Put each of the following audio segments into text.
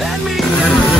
Let me know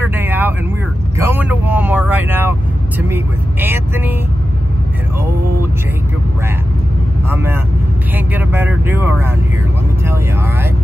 Saturday out, and we are going to Walmart right now to meet with Anthony and old Jacob Rapp. I'm at, can't get a better duo around here, let me tell you, all right?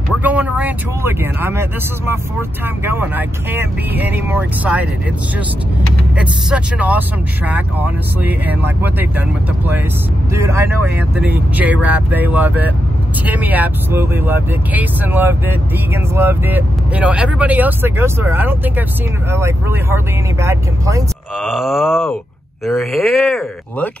We're going to Rantoul again. I'm at, this is my fourth time going. I can't be any more excited. It's just, it's such an awesome track, honestly, and like what they've done with the place. Dude, I know Anthony, J-Rap, they love it. Timmy absolutely loved it. Kaysen loved it. Deegan's loved it. You know, everybody else that goes there, I don't think I've seen uh, like really hardly any bad complaints. Oh, they're here. Look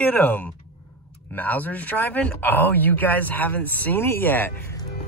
at them. Mauser's driving. Oh, you guys haven't seen it yet.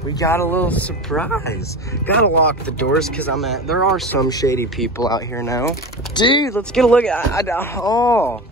We got a little surprise. Gotta lock the doors because I'm at, there are some shady people out here now. Dude, let's get a look at, I, I- oh,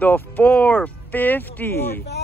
the 450. Fatty, buddy.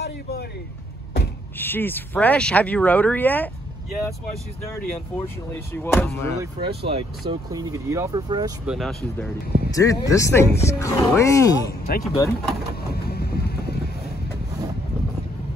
She's fresh. Have you rode her yet? Yeah, that's why she's dirty. Unfortunately, she was man. really fresh, like so clean you could eat off her fresh, but now she's dirty. Dude, this thing's clean. Thank you, buddy.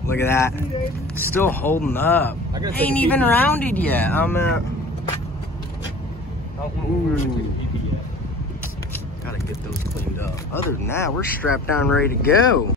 Look at that. Still holding up. I gotta take Ain't even peek. rounded yet. I'm uh, I don't want to take a peek yet. gotta get those cleaned up. Other than that, we're strapped down ready to go.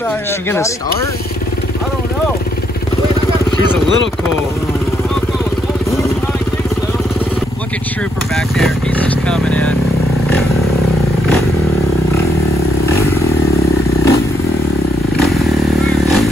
Cold out here. She gonna buddy. start? I don't know. She's a little cold. Oh. Look at Trooper back there. He's just coming in.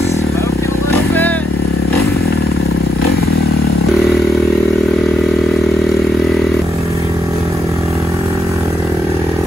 Smoking a little bit.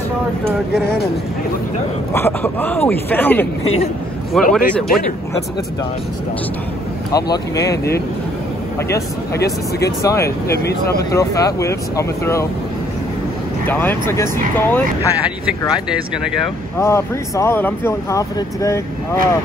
Hard uh, to get in and Oh, we found it, man. What, what is it? What? That's a, that's a dime. That's a dime. I'm lucky man, dude. I guess I guess it's a good sign. It means that I'm gonna throw fat whips. I'm gonna throw dimes. I guess you call it. How, how do you think ride day is gonna go? uh, pretty solid. I'm feeling confident today. Uh,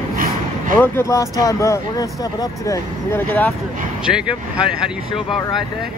I looked good last time, but we're gonna step it up today. We gotta get after it. Jacob, how, how do you feel about ride day?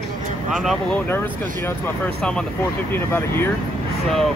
I don't know. I'm a little nervous because you know it's my first time on the 450 in about a year. So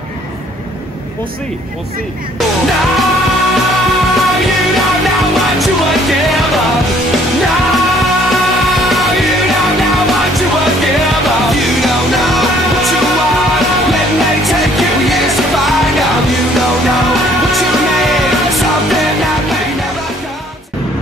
we'll see. We'll see. No,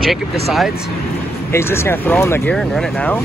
Jacob decides he's just gonna throw in the gear and run it now.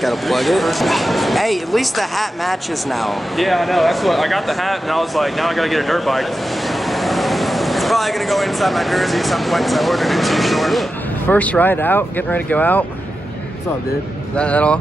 Just- gotta plug it. Hey, at least the hat matches now. yeah, I know. That's what I got the hat, and I was like, now I gotta get a dirt bike. It's probably gonna go inside my jersey at some point because I ordered it too short. First ride out, getting ready to go out. What's up, dude? Is that, that all?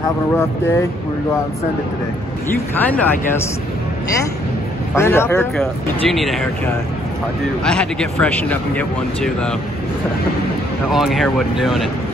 Having a rough day. We're gonna go out and send it today. You kinda, I guess. Eh. I need a out there? haircut. You do need a haircut. I do. I had to get freshened up and get one too, though. that long hair wasn't doing it.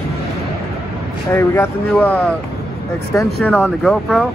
Hey, we got the new uh, extension on the GoPro.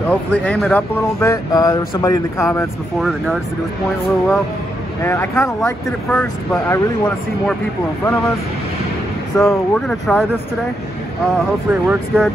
To hopefully aim it up a little bit. Uh, there was somebody in the comments before that noticed that it was pointing a little low. And I kind of liked it at first, but I really want to see more people in front of us. So we're gonna try this today. Uh, hopefully it works good.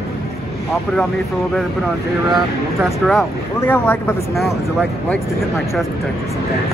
I'll put it on me for a little bit and put it on J-Rap. We'll test her out. One thing I don't like about this mount is it like likes to hit my chest protector sometimes.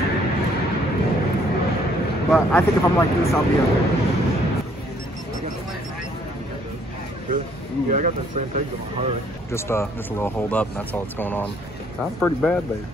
But I think if I'm like this, I'll be okay. Yeah, I got that same thing on my Just uh, just a little hold up, and that's all that's going on. Sounds pretty bad, babe.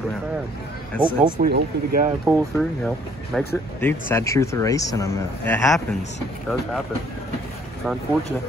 Pretty Yeah. bad. It's- Hope, it's- hopefully, hopefully the guy pulls through, you know, makes it. Dude, sad truth of racing. I mean, it happens. It does happen. It's unfortunate.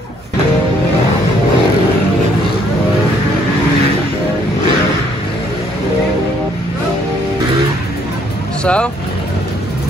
So,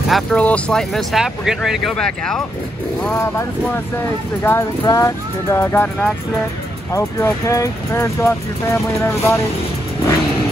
after a little slight mishap, we're getting ready to go back out. Um, I just want to say to the guy that crashed and uh, got in an accident, I hope you're okay. Prayers go out to your family and everybody.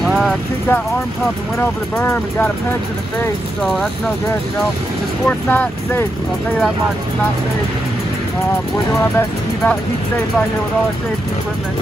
Uh, kid got arm pump and went over the berm and got a peg to the face, so that's no good, you know. The sport's not safe, I'll tell you that much. It's not safe. Um, we're doing our best to keep out, keep safe out here with all our safety equipment.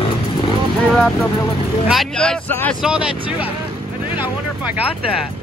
J-Wrapped over here looking good. I, I, saw, I saw that too. I, dude, I wonder if I got that.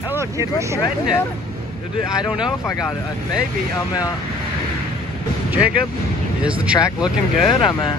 That little kid was shredding it. I don't know if I got it. Maybe. I'm uh, Jacob, is the track looking good? I'm at.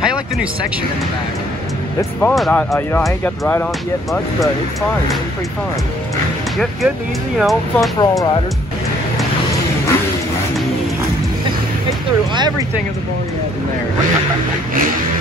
how you like the new section in the back? It's fun. I, uh, you know, I ain't got to ride on it yet much, but it's fun. It's been pretty fun. Good, good and easy. You know, fun for all riders. They threw everything of the ball you had in there.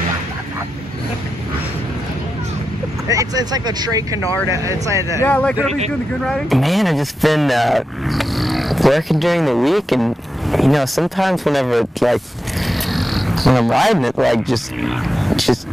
it's it's like the Trey Canard. It's like the, Yeah, like whenever he's doing the good riding. Man, I've just been uh, working during the week, and you know, sometimes whenever it's like when I'm riding it, like just just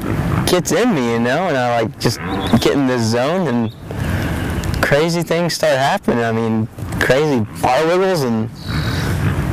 gets in me, you know, and I like just get in this zone, and crazy things start happening. I mean, crazy bar wiggles and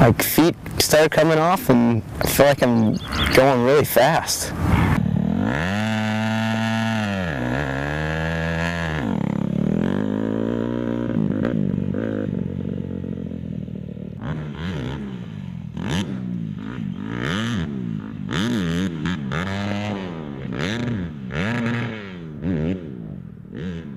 like feet start coming off, and I feel like I'm going really fast.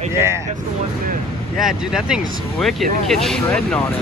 Hey, Yeah. That's, that's the one thing. Yeah, dude, that thing's wicked. The kid's shredding on it.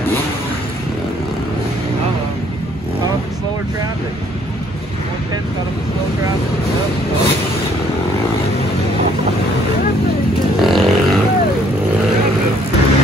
Uh-oh. Caught up in slower traffic. More pins caught up in slow traffic.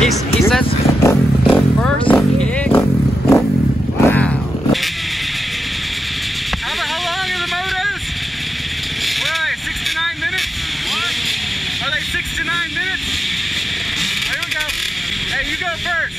He's, he says first kick. Wow. How, how long are the motos? What are they, six to nine minutes? What? Are they six to nine minutes? Here we go. Hey, you go first.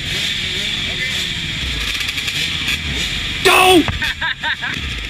Go!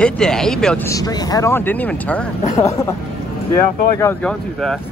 hit the hay bale just straight head on, didn't even turn. Yeah, I felt like I was going too fast.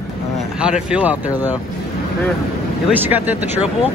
how'd it feel out there though? Yeah, At least you got that the triple.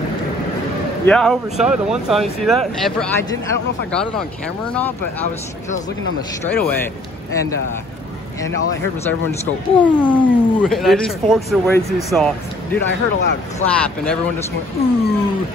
yeah I overshot it the one time. You see that? Ever, I didn't. I don't know if I got it on camera or not, but I was because I was looking on the straightaway, and uh, and all I heard was everyone just go ooh. And I Dude, these just, forks are way too soft. dude, I heard a loud clap, and everyone just went ooh.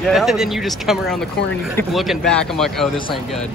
Yeah, and was- then you just come around the corner and you keep looking back. I'm like, oh, this ain't good.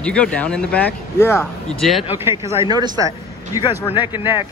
Did you go down in the back? Yeah. You did? Okay, because I noticed that you guys were neck and neck.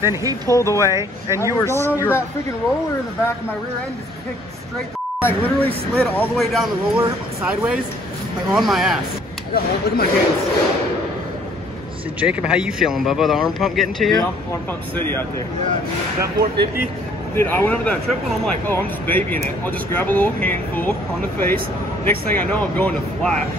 Then he pulled away, and I you was were going over you were that freaking roller in the back of my rear end, just kicked straight, like literally slid all the way down the roller sideways, like on my ass. Got- Look at my hands. So, Jacob, how you feeling, Bubba? The arm pump getting to you? Yeah, I'm Pump City out there. Yeah. That 450, dude, I went over that triple and I'm like, oh, I'm just babying it. I'll just grab a little handful on the face. Next thing I know, I'm going to flat.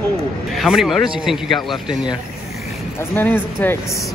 How many so motors do you think you got left in you? As many as it takes.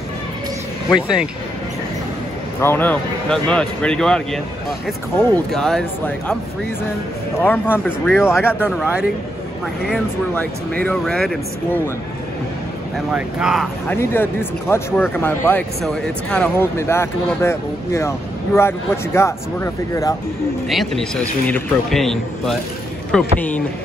What do you think? I don't know. Not much. Ready to go out again. Uh, it's cold, guys. Like I'm freezing. The arm pump is real. I got done riding. My hands were like tomato red and swollen. And like, ah, I need to do some clutch work on my bike, so it's kind of holding me back a little bit. But you know, you ride with what you got, so we're gonna figure it out. Anthony says we need a propane, but propane.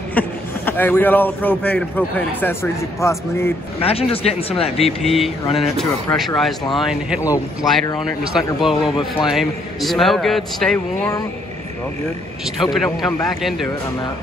Hey, we got all the propane and propane accessories you could possibly need. Imagine just getting some of that VP, running it to a pressurized line, hitting a little glider on it, and just letting her blow a little bit of flame. Smell good, stay warm. Well, good. Just hope it don't come back into it. I'm out.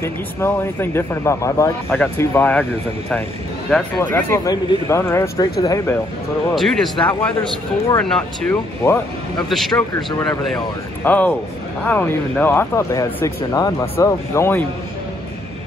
Can you smell anything different about my bike? I got two Viagra's in the tank. That's what that's what made me do the boner air straight to the hay bale. That's what it was. Dude, is that why there's four and not two What? of the strokers or whatever they are? Oh, I don't even know. I thought they had six or nine myself. The only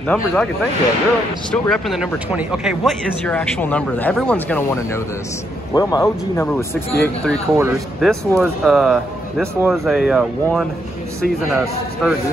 numbers I could think of, really. Still repping the number 20. Okay, what is your actual number? Everyone's gonna want to know this. Well, my OG number was 68 and three quarters. This was uh this was a uh, one season of Sturgis.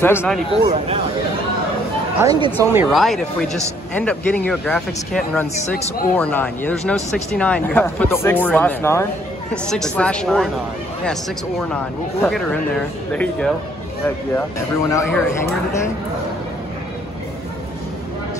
794 right now. I think it's only right if we just end up getting you a graphics kit and run six or nine. Yeah, there's no 69. You have to put the Six or in slash there. nine. six Six slash or nine. nine. Yeah, six or nine. We'll, we'll get her in there. There you go. Heck yeah. Everyone out here at Hangar today?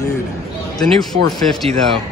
Dude, the new 450 though,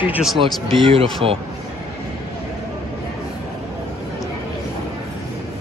she just looks beautiful.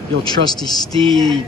Your trusty Steve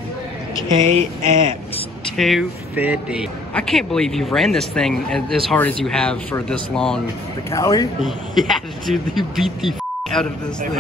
KX 250. I can't believe you ran this thing as hard as you have for this long. The Kawi? Yeah, dude, you beat the f- out of this thing.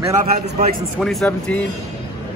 Man, I've had this bike since 2017.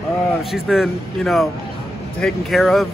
Uh, she's been, you know, taken care of,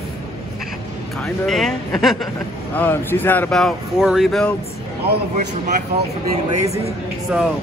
kind of. Yeah. Um, she's had about four rebuilds, all of which were my fault for being lazy. So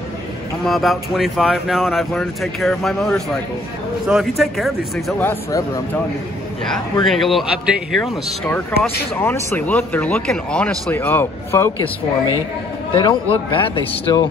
I'm about 25 now, and I've learned to take care of my motorcycle. So if you take care of these things, they'll last forever. I'm telling you. Yeah, we're gonna get a little update here on the StarCrosses. Honestly, look, they're looking honestly. Oh, focus for me. They don't look bad. They still,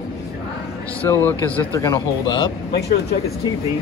still look as if they're gonna hold up. Make sure to check his TP.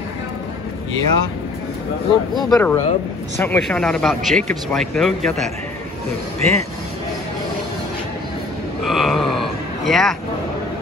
Yeah, a little, little bit of rub. Something we found out about Jacob's bike though. You got that, the bent. Oh, yeah.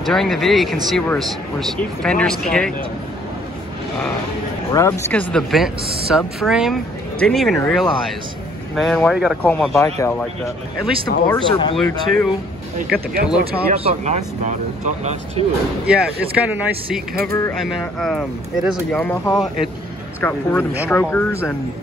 During the video, you can see where his, where his fender's kicked. sound Rubs because of the bent subframe. Didn't even realize. Man, why you gotta call my bike out like that? At least the I bars are blue about too. Got the pillow Yeah, tops. talk nice about it. Talk nice too. Yeah, it's got a nice seat cover. I'm at, um, it is a Yamaha. It, it's got four of them Yamaha. strokers and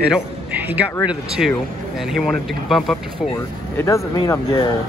it don't. He got rid of the two and he wanted to bump up to four. It doesn't mean I'm gay.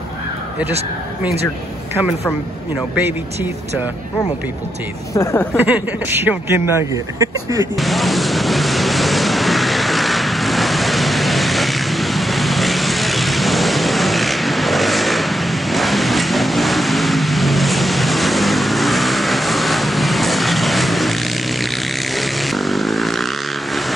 It just means you're coming from you know baby teeth to normal people teeth. Chicken nugget.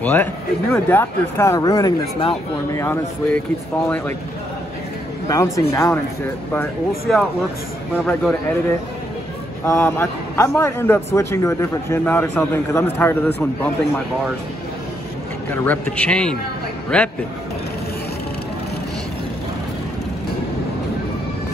what? The new adapter's kind of ruining this mount for me, honestly. It keeps falling, like, bouncing down and shit. But we'll see how it looks whenever I go to edit it. Um, I, I might end up switching to a different chin mount or something because I'm just tired of this one bumping my bars. Gotta rep the chain. Rep it.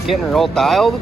Getting her all dialed.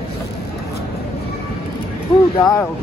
Woo, dialed.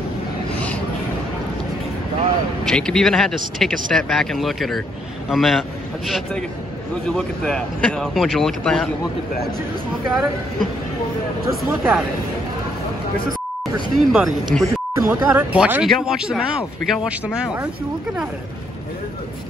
Jacob even had to take a step back and look at her. I'm at. I just to take it. Would you look at that? You know? Would you look at Would that? you look at that? Just look at it. Just look at it. This is pristine, buddy. Would you look at it? Watch. You gotta watch the at it? mouth. We gotta watch the mouth. Why aren't you looking at it?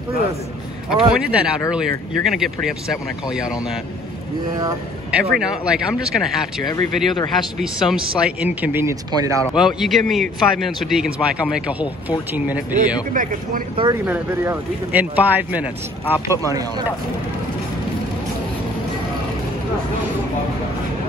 Look at this. I All right. pointed that out earlier. You're gonna get pretty upset when I call you out on that. Yeah. Every now, like I'm just gonna have to. Every video there has to be some slight inconvenience pointed out. Well, you give me five minutes with Deegan's bike, I'll make a whole 14 minute Yeah, you can make a 20, 30 minute video. You can, In five minutes, I'll put money on it.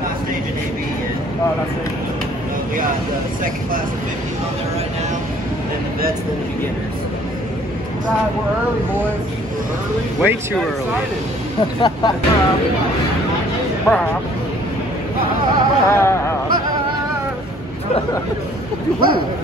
Last stage in AB, and Oh, that's it. we got the second class of 50s on there right now, then the vets, then the beginners. God, we're early, boys. We're early. Way too Got early.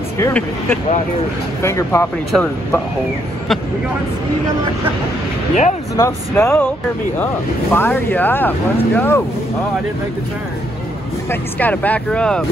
Scared me. Finger popping each other's butthole. we going skiing Yeah, there's enough snow. Fire me up. Fire you up. Let's go. Oh, I didn't make the turn. He's gotta back her up.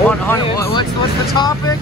On, on, what's, what's the topic?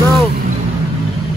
So,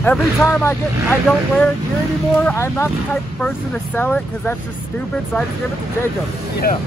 every time I get, I don't wear gear anymore. I'm not the type of person to sell it because that's just stupid. So I just give it to Jacob. Yeah.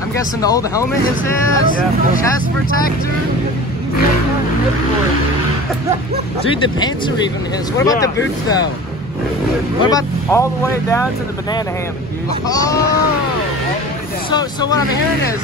I'm guessing the old helmet is his. Yeah. Chest protector. Dude, the pants are even his. What about Yeah. the boots though? What about? all the way down to the banana hammock, dude? Oh. So, so what I'm hearing is,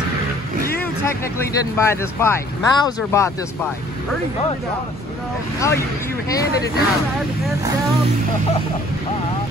technically didn't buy this bike. Mauser bought this bike. Pretty much, honestly. Oh, you, you handed it I down. had to hand it down.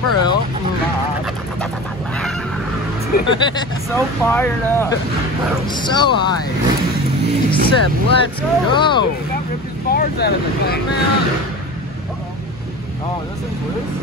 For real. So fired up. so high. He said, let's go. Got ripped his bars out of the thing. Oh, man, Oh, this is loose?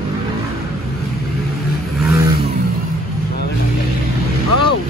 oh,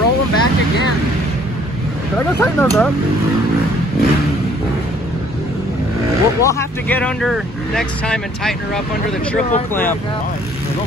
rolling back again. Can I go tighten those up? We'll, we'll have to get under next time and tighten her up under the triple clamp. All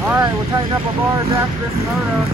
right, we'll tighten up our bars after this photo.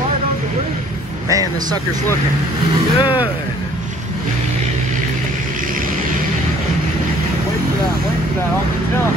Why don't you leave? Man, this sucker's looking good. Wait for that, wait for that. I'll jump.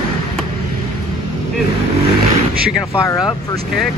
Dude, She gonna fire up first kick? I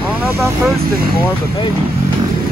don't know about first anymore, but maybe.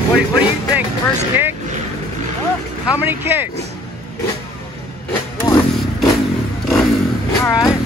What, what do you think? First kick? How many kicks? One. All right.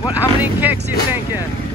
What? How many kicks you thinking?